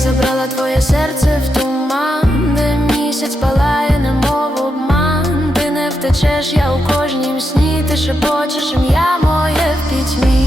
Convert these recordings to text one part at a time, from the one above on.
забрала твоє серце в туман, де місяць палає, немов обман, ти не втечеш, я у кожнім сні, ти шепочеш ім'я моє в пітьмі.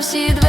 Всі два.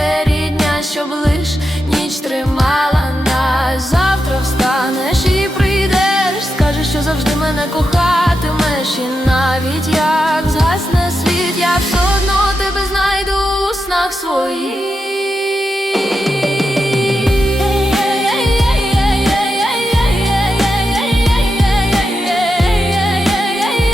Мене кохатимеш, і навіть як згасне світ, я все одно тебе знайду у снах Пиво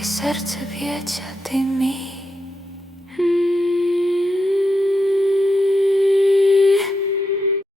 поки серце б'ється, ти мій.